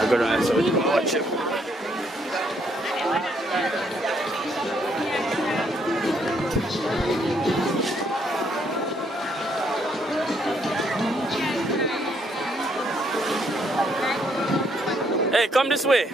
I'm gonna answer with you. Watch him. Hey, come this way.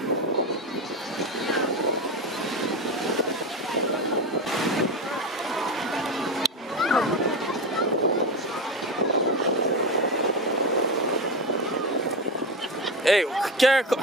Hey, care come.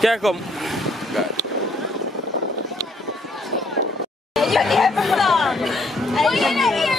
Care come. God. You're here for. Oh, you're not here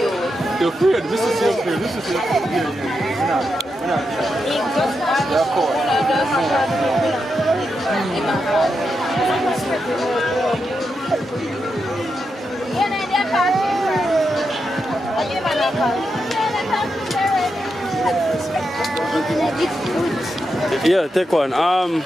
you. Your friend, this is your friend, this is your friend. Yeah, yeah, yeah. We're not, we're not. Yeah, of course. Mm. Yeah, take one. Um,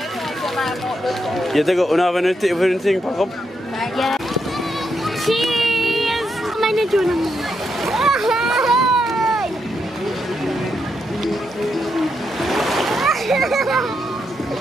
you take a, you have anything, anything pack up? Yeah. Cheers! Manager naman.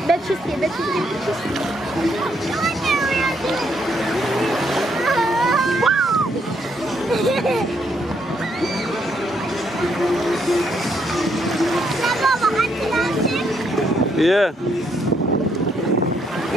Bečisti, bečisti, bečisti. Yeah.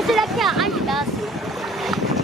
Ito lang siya, anti-gas.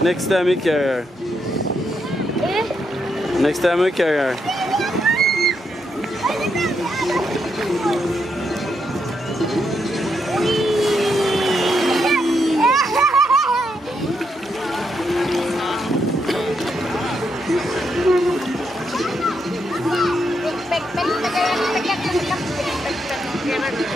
Next time you carry her. Eh? Next time we carry her.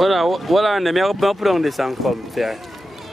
Uh, well, on I'll put on this and come there.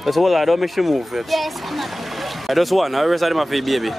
Just hold on, don't make you move it. Yes, I'm not. I just one, I rest of have a baby.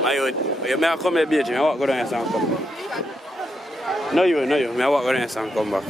My youth, you may I come here, baby, I walk go down here and come back. No you, no you, may I walk go down here and come back.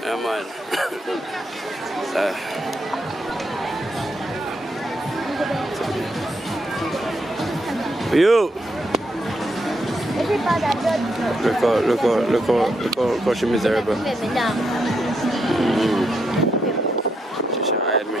Yeah, man. uh, you! Everybody good. Look how, look how, look how, look how, look how she miserable. Women now. She should hide me.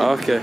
Okay.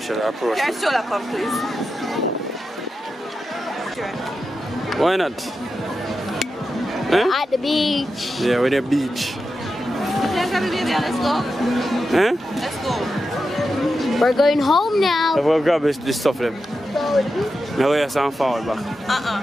Should I approach? Can I stroller come, please? Why not? Eh? At the beach. Yeah, we're the beach. Let's have a baby and let's go. Eh? Let's go. We're going home now. I'll go grab this, this stuff then. So, the beach. Now we have some forward back. Uh-uh.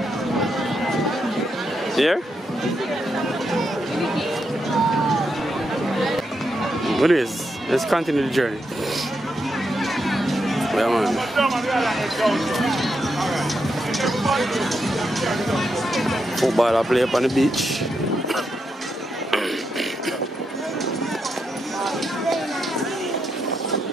Here? What is? Let's continue the journey. Yeah, man. Football I play up on the beach.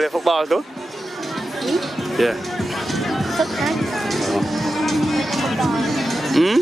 Play football too? Yeah. Hmm?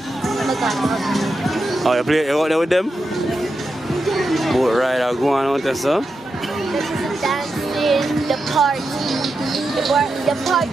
Oh, you play you out there with them? Boat ride or go on out there, sir? This is dancing, the party. The, bar- the party.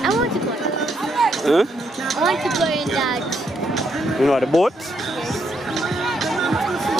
I want to go. Huh? I want to go in that. You know the boat?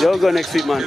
Y'all go next week, man.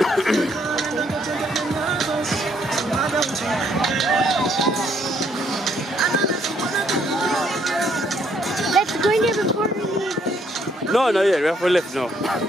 Let's go in there before we leave. No, no, yeah, we have to left now. Right,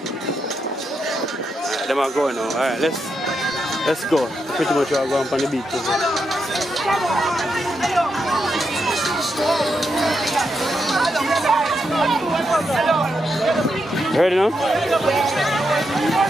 them are going now. Alright, let's let's go. Pretty much we are going on the beach. So. You Ready now?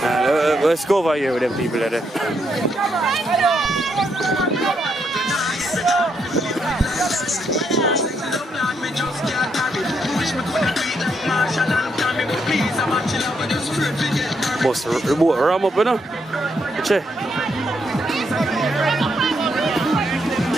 Uh, let's go over here with them people there. Boss, r- ram up, you know? Che.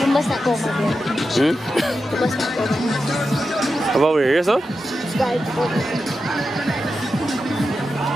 You must not go over there. Hmm? You must not go over there. Where, yes, sir? Over.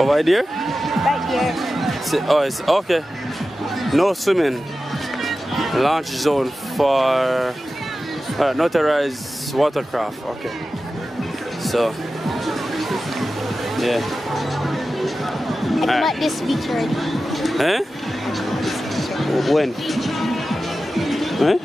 Over there? Right here. Oh, it's okay. No swimming. Launch zone for uh, notarized watercraft. Okay. So, yeah. I come Alright. this beach already. Eh? When? Eh?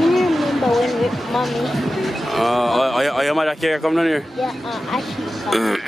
You remember when with mommy? Uh, are, are your mother care come down here? Yeah, uh, actually, uh,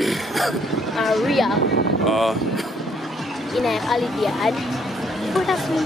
uh, Ria Uh, in a holiday had. That's me.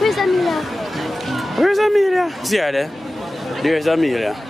Where's Amelia? where's Amelia? See her there? There's Amelia.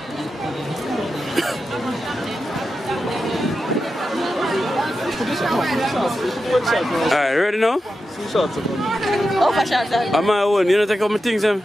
Alright, ready now? Oh, for sure, sir. I'm my own. You know, take out my things, them.